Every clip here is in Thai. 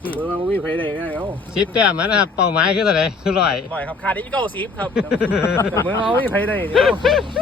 เมื่อมันไม่มีไฟได้ไงเอ้าสิบแต้มนะครับเป้าหมายคือเท่าไหร่คือร้อยอร่อยครับขาดอีกเก้าสิบครับเมื่อมันไม่มีไฟได้เนี่ย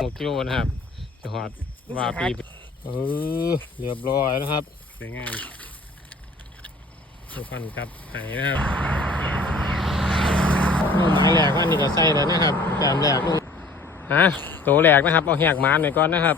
หกกิโลนะครับจะหอดว่าปีเออเรียบร้อยนะครับสวยงามทุกคนกลับไหนนะครับลูกไม้แหลกว่านี่ก็ใส่แล้วนะครับแกมแหลกลูกฮะตัวแหลกนะครับ เอาแหกม้านหน่อยก่อนนะครับ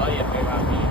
ละเอียดเลยครับพี่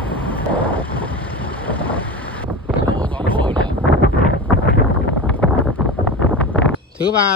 โลสองโลเนี่ย ถือว่า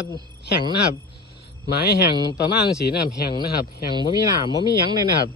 แห่งนะครับ ไม้แห่งประมาณสีนะครับแห่งนะครับแห่งบ่มีหนามบ่มีหยังเลยนะครับ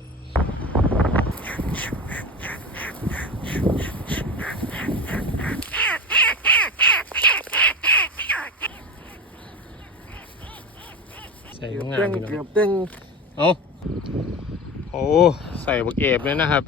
ใส่งาเต้มงพี่น้องเกือบเต้งเอาโอ้ใส่บักเอฟเลยนะครับ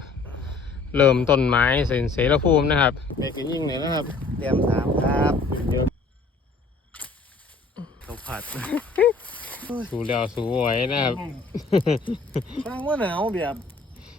เริ่มต้นไม้เสนเสรภูมินะครับเด็กยิ่งเลยนะครับ เตรียมสามครับ เยอะข้าวผัดสูแล้วสูไหวนะครับฟังว่าหนาวแบบ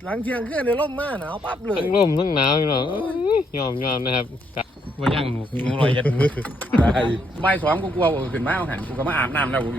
หลังเที่ยงคืนเลยร่มมาหนาวปั๊บเลย ทั้งลมทั้งหนาวพี่น้องเอ้ยยอมยอมนะครับกะว่าย่างหนูหนูลอยยัดมือใบายสองกูกลัวเออขึ้นมาเอาหันกูก็มาอาบน้ำแล้วกู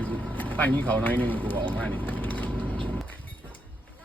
ตั้งยิงเขาหน่อยหนึงกูก็ออกมานี่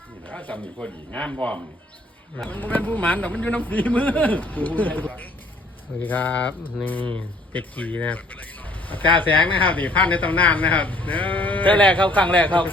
นี่แหล้วจำนี่พอดีงามพร้อมนี่มันบ่เป็นผู้หมันแต่มันอยู่น้ำฝีมือสวัสดีครับ นี่เป็ดกีนะครับ จ่าแสงนะครับนี่ภาพในตำนานนะครับเด้เที่ยวแรกครับครั้งแรกครับ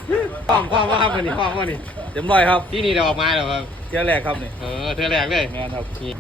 พร้อมพร้อมว่าครับวันนี้พร้อมว่านี่เต็มร้อยครับที่นี่เราออกมาแล้วครับเที่ยวแรกครับนี่เออเธอแรกเลยแมนครับนี่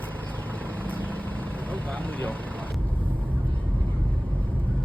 มือเดียว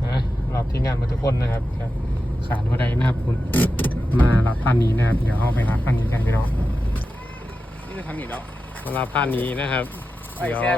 นะรับที่งานมาทุกคนนะครับครับขาดวันใดนะครับคุณมารับพันนี้นะครับเดี๋ยวเอาไปรับพันนี้กันพี่น้องนี่คือทางนี้แล้วมารับพันนี้นะครับไอ้เดี๋ยวแซ่บ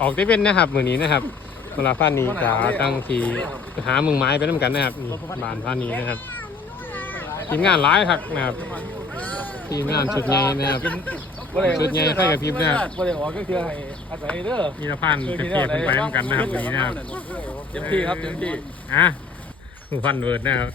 ออกได้เป็นนะครับมือนี้นะครับ มารับพันนี้จะตั้งทีหามึงไม้ไปน้ำกันนะครับนี่บานพันนี้นะครับทีมงานหลายครับนะครับทีมงานชุดใหญ่นะครับชุดใหญ่ไฟกับพริบนะครับบ่ได้ออกก็คือให้อาศัยเด้อมีละพันกระเทียมเป็นไปน้ำกันนะครับนี้นะครับเต็มที่ครับเต็มที่อะมือฟันเวิร์ดนะครับ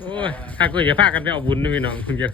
โอ้ยถ้ากูจะพากันไปเอาบุญด้วยพี่น้องมึงจะ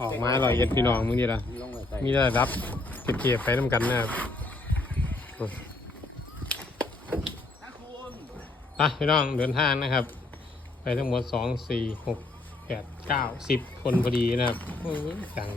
ออกมาลอยเอ็ดพี่น้องมึงนี่ละมีได้รับเก็บเก็บไปน้ำกันนะครับ ไปพี่น้องเดินทางนะครับ ไปทั้งหมดสองสี่หกแปดเก้าสิบคนพอดีนะครับจัง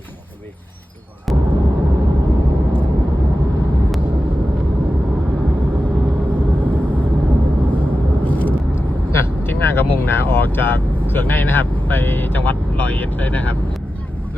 นะทีมงานกับมุงนาออกจากเขือกในนะครับ ไปจังหวัดร้อยเอ็ดเลยนะครับ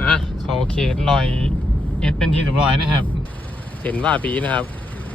นะเขาเขตร้อยเอ็ดเป็นที่เรียบร้อยนะครับ เห็นว่าปีนะครับ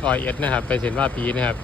ร้อยเอ็ดนะครับ ไปเห็นว่าปีนะครับ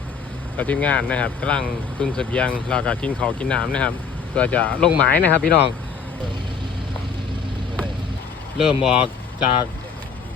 กับทีมงานนะครับกำลังตุนเสบียงแล้วก็กินเขาวกินน้ำนะครับเพื่อจะลงหมายนะครับ พี่น้อง เริ่มออกจาก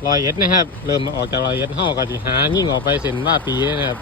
รอยเอ็ดนะครับ เริ่มออกจากรอยเอ็ดห้าก็จะหายิ่งออกไปเส้นว่าปีนะครับ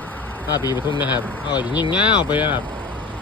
ว่าปีปทุมนะครับเอาจะยิ่งเงาไปนะครับ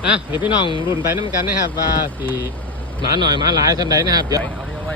อะเดี๋ยวพี่น้องรุ่นไปน้ำกันนะครับว่าสีหมาหน่อยหมาหลายสันใดนะครับเดี๋ยวเอาที่เอาไว้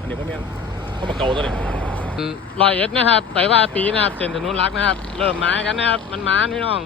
อันนี้ก็เมียเขามาเกาตัวนี้ รอยเอ็ดนะครับ ไปว่าปีนะครับเส้นถนนรักนะครับ เริ่มหมายกันนะครับ มันมานพี่น้อง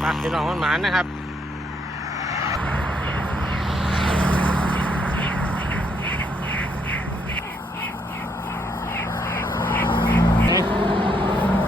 ไปพี่น้องมันมานนะครับ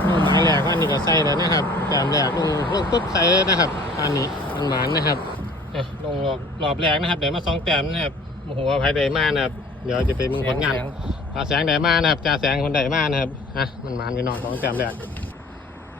ลูกไม้แหลกว่านี่ก็ใส่แล้วนะครับแกมแหลกลงลงปุ๊บใส่เลยนะครับอันนี้มันหมานนะครับลงรอบรอบแรกนะครับเดี๋ยวมาสองแต้มนะครับโอ้โหภัยใดมากนะครับ เดี๋ยวจะไปมึงผลงานปลาแสงใดมานะครับจ่าแสงคนใดมานะครับฮะมันหมานไปนอนสองแต้มแรก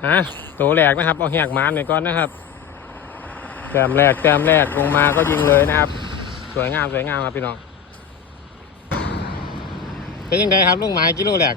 ฮะตัวแรกนะครับ เอาแหกหมานไปก่อนนะครับแต้มแรกแต้มแรกลงมาก็ยิงเลยนะครับ สวยงามสวยงามครับพี่น้องเป็นยังไงครับลูกไม้กิโลแรก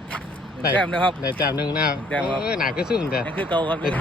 ได้แก้มนะครับได้แต้มหนึ่งนะครับแต้มครับเออหนาก็ซึมแต่นี่คือเก่าครับนี่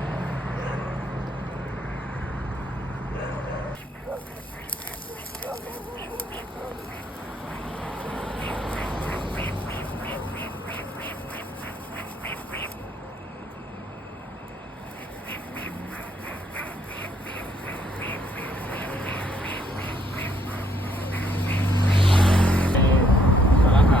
ราคา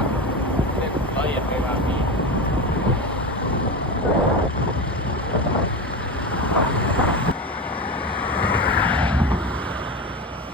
ละเอียดเลยครับพี่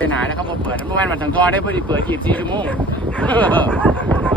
ไปไหนนะครับมาเปิดเมื่อวานวันทั้งตัวได้พอดีเปิด24ชั่วโมง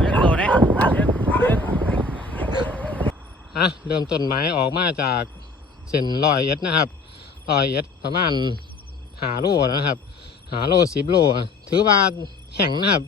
เล่นโตเนี่ยอะเริ่มต้นไม้ออกมาจากเส้นร้อยเอ็ดนะครับร้อยเอ็ดประมาณหาโลนะครับ หาโลสิบโลอะถือว่าแห่งนะครับ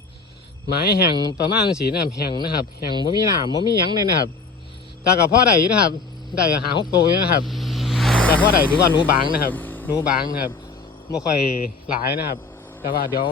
ไม้แห่งประมาณสีนะครับแห่งนะครับ แห่งบ่มีหนามบ่มีหยังเลยนะครับ แต่กับพ่อใดอยู่นะครับ ได้หาหกตัวอยู่นะครับ แต่พ่อใดถือว่าหนูบางนะครับหนูบางนะครับ ไม่ค่อยหลายนะครับ แต่ว่าเดี๋ยว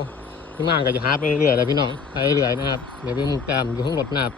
พี่มากก็จะหาไปเรื่อยๆแหล้วพี่น้องไปเรื่อยๆนะครับ เดี๋ยวไปมุกแต้มอยู่ข้างรถนะครับ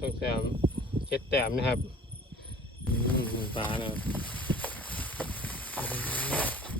ช่องแต้มเจ็ดแต้มนะครับอืมหนึ่งปลานะครับ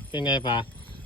เป็นไงปลา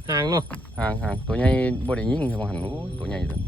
ห่างเนาะห่างห่างตัวใหญ่บ่ได้ยิงใช่บ่หันโอ้ยตัวใหญ่เลย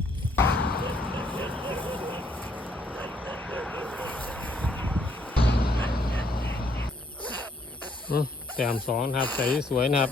อืมแต้มสองนะครับใสสวยนะครับ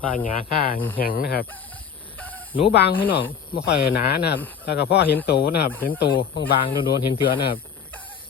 ผ้าหยาค่าแห้งนะครับ หนูบางพี่น้องไม่ค่อยหนานะครับแต่กับพ่อเห็นโตนะครับ เห็นโตบางๆโดนๆเห็นเถื่อนนะครับ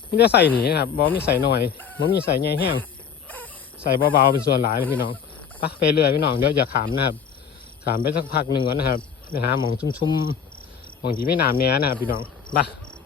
นี่จะใส่หนีนะครับบอมีใส่หน่อยบอมีใส่ใหญ่แห้งใส่เบาๆเป็นส่วนหลายนะพี่น้องไปไปเรื่อยพี่น้องเดี๋ยวจะขามนะครับ ขามไปสักพักหนึ่งก่อนนะครับไปหาหมองชุ่มๆหมองที่ไม่น้ำเนี้ยนะครับพี่น้องไป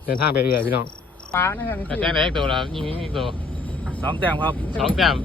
เดินทางไปเรื่อยพี่น้องปลาเนี่ยกระแจงได้อีกตัวแล้วยิงอีกตัวสองแต้มครับสองแต้ม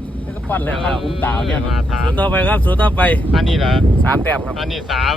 ก็ปั้นแล้วครับอุ้มตาเนี่ยมาถามสูตรต่อไปครับสูตรต่อไป อันนี้เหรอสามแต้มครับอันนี้สาม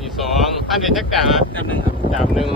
นี่สองอันนี้จักจ่าแต้มหนึ่งครับจามหนึ่ง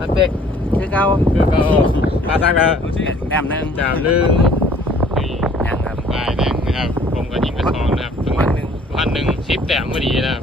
อันเต็กคือเก่าคือก็อาสักนะแต้มหนึงจามหนึ่งนี่ยังครับปลายแดงนะครับผมก็ยิงไปสองนะครับถึงวันหนึงพันหนึ่งสิบแต้มพอดีนะครับ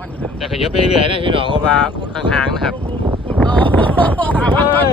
วันหนึ่งแต่ขยับไปเรื่อยๆนะพี่น้องเพราะว่าห่างๆนะครับ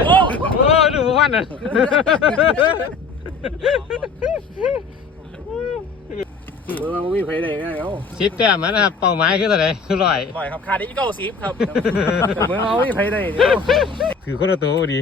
โอ้โหดูพันอะ เออมันมีไฟได้ง่ายเอาสิบแต้มนะครับ เป้าหมายคือเท่าไหร่คือร้อยบ่อยครับขาดอีกเก้าสิบครับเมือนมันมีไฟได้เดี๋ยวคือคนละตัวพอดี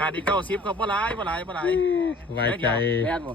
ขาดอีกเก้าสิบครับบ่หลายบ่หลายบ่หลายสบายใจแม่นบ่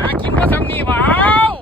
หากินมาซ้ำนี่ว้าว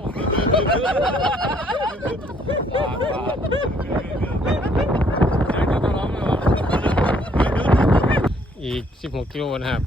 อีกสิบหกกิโลนะครับ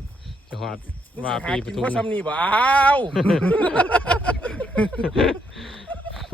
จะหอดว่าปีปทุมมาซ้ำนี่ว้าว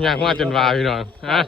อยากว่าจนวาพี่น้องฮะ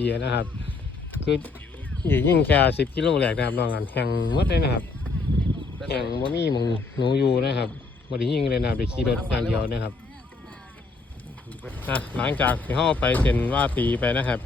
ีนะครับ คืออย่ายิ่งแค่สิบกิโลแหลกนะครับน้องกันแห่งมดเลยนะครับแข่งว่ามีหมองหนูอยู่นะครับบไดยิงเลยนะครับเดี๋ยวขี่รถอย่างเดียวนะครับอะหลังจากที่เข้าไปเซ็นว่าปีไปนะครับ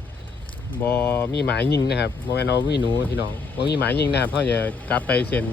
บอมีหมายยิงนะครับบอแมนเอาวิหนูที่น้องบอมีหมายยิงนะครับเพราะจะกลับไปเซ็น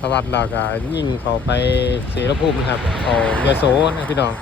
ประวัติเราก็ยิงเขาไปเสรภูมินะครับเขายโสนะพี่น้อง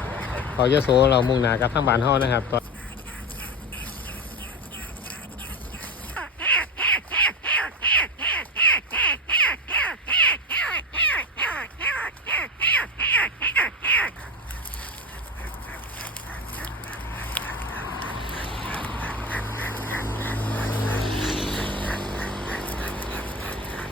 เขายโสเรามุ่งหน้ากับทางบ้านเฮานะครับตอน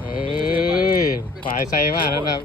เอ้ ยฝ่ายใส่มากนะครับ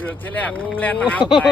เลือกที่แรกแล่นมาเอาไป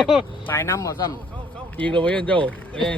ตายน้ำหมดซ้ำอีกแล้วเว้ยเจ้าเอ้ย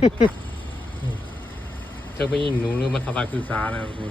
เจ้าไปยิงหนูหรือมาทำลายสื่อสารนะครับคุณ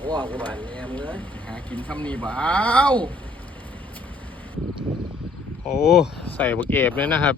โอ้กูบานแยมเลยหากินซ้ำนี่บ่าวโอ้ใส่บักเอบเลยนะครับ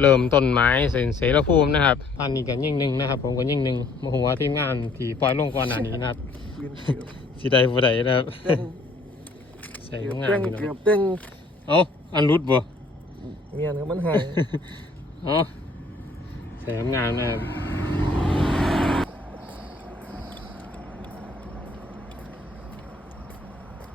เริ่มต้นไม้เสนเสรภูมินะครับอันนี้กันยิ่งหนึ่งนะครับ ผมก็ยิ่งหนึ่งมาหัวทีมงานที่ปล่อยลงก่อนหน้านี้นะครับสีใดผู้ใดนะครับใส่ของงานเต้งพี่น้องเกือบเต้งเอ้าอันรุดบ่เมียนครับมันหายเอ้าใส่ของงานนะครับ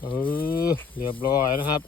เออเรียบร้อยนะครับ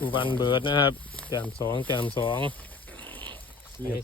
อุบันเบิร์ดนะครับแต้มสองแต้มสอง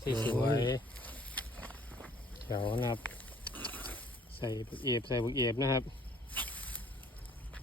ใส่สวยๆแถวนะครับ ใส่บุกเอฟใส่บุกเอฟนะครับ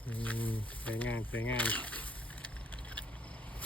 อืมสวยงามสวยงาม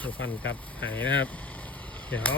ดูฟันกับไหนะครับ เดี๋ยว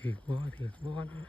ถือบ่ถือบ่นะ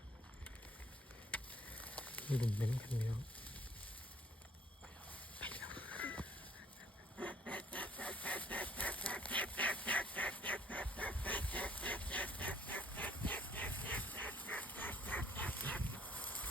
ดุมเป็นกันแล้ว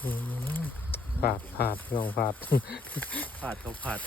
อืมผาดผาดลองผาดผัดเขาผัด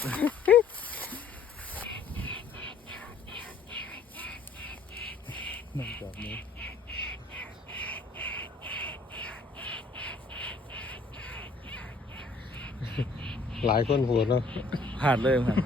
นั่งแบบนี้ หลายคนพูดแล้วผัดเลยครับ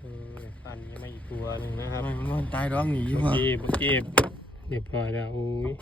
เออปันนี้มาอีกตัวหนึ่งนะครับมันตายร้องหนีเมื่อกี้เมื่อกี้เรียบร้อยแล้วอุ้ย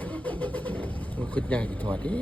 มันขึ้นยากถอดดิ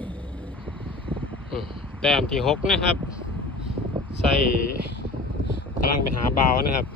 อืมแต้มที่หกนะครับ ใส่กำลังไปหาเบานะครับ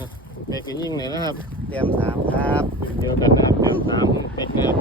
อะไปกันยิ่งหน่อยนะครับเตรียมสามครับทีมเดียวกันนะครับแต้มสามเป็กนะครับ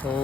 โอ้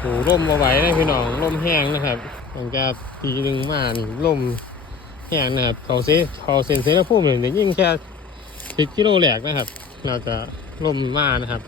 สูร่มมาไหวนะพี่น้องร่มแห้งนะครับหลังจากตีหนึ่งมานี่ร่มแห้งนะครับเขาเซเขาเซนเซนพูดเหมือนจะยิ่งแค่สิบกิโลแหลกนะครับ เราจะร่มมานะครับ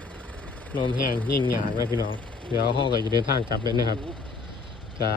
ร่มแห้งยิ่งหยากนะพี่น้องเดี๋ยวห้องก็จะเดินทางกลับเลยนะครับ จะ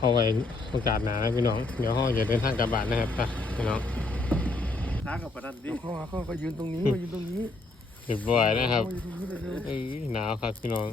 เอาไว้โอกาสหนานะพี่น้อง เดี๋ยวห้องจะเดินทางกลับบ้านนะครับไปพี่น้องช้ากับประดันดิเขาเขาก็ยืนตรงนี้ยืนตรงนี้เรียบร้อยนะครับยืนตรงนี้เลยเอ้ยหนาวครับพี่น้อง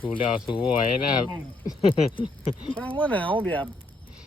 สู้แล้วสู้ไหวนะครับสร้างว่าหนาวแบบ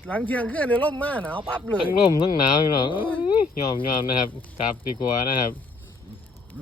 หลังเที่ยงคืนเลยร่มมาหนาวปั๊บเลยทั้งลมทั้งหนาวพี่น้องเอ้ยยอมยอมนะครับกลับดีกว่านะครับ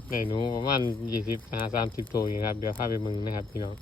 ในหนูประมาณยี่สิบห้าสามสิบตัวเองครับ เดี๋ยวพาไปมึงนะครับพี่น้อง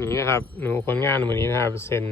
นี่นะครับหนูผลงานวันนี้นะครับเซ็น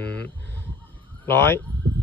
ร้อย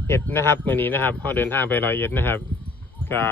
เอ็ดนะครับวันนี้นะครับเขาเดินทางไปร้อยเอ็ดนะครับก็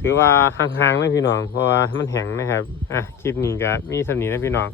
ถือว่าห่างๆนะพี่น้อง เพราะว่ามันแห้งนะครับอะคลิปนี้ก็มีสำนีนะพี่น้อง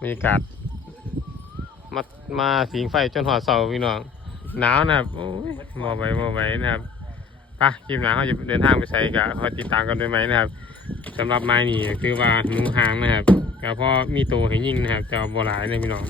บรรยากาศมามาสิงไฟจนหัวเสาพี่น้องหนาวนะครับโอ้ยมอไว้มอไว้นะครับปะคลิปหน้าเขาจะเดินทางไปใส่กับเขาติดตามกันด้วยไหมนะครับสำหรับไม้นี่คือว่าหนูหางนะครับ ก็พอมีตัวให้ยิงนะครับแต่ว่าโบรายเลยพี่น้อง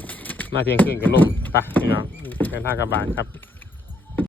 มาเที่ยงคืนกับลมไปพี่น้องเดินทางกลับบ้านครับ